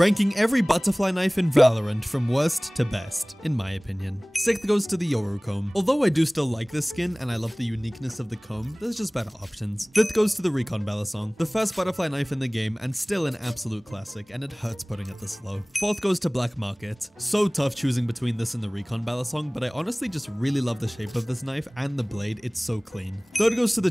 ranking every butterfly knife in Valorant from worst to best, in my opinion. Sixth goes to the Yoru comb. Although I do still like this skin and I love the uniqueness of the comb, there's just better options. Fifth goes to the Recon Balisong, the first butterfly knife in the game and still an absolute classic, and it hurts putting it this low. Fourth goes to Black Market. So tough choosing between this and the Recon Balisong, but I honestly just really love the shape of this knife and the blade, it's so clean. Third goes to the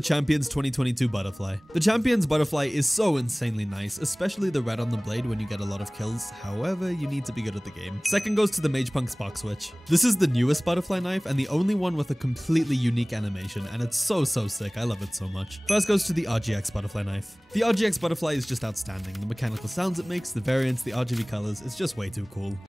Champions 2022 Butterfly. The Champions Butterfly is so insanely nice, especially the red on the blade when you get a lot of kills, however, you need to be good at the game. Second goes to the Magepunk Spark Switch. This is the newest butterfly knife and the only one with a completely unique animation, and it's so so sick, I love it so much. First goes to the RGX Butterfly knife. The RGX Butterfly is just outstanding, the mechanical sounds it makes, the variants, the RGB colors, it's just way too cool.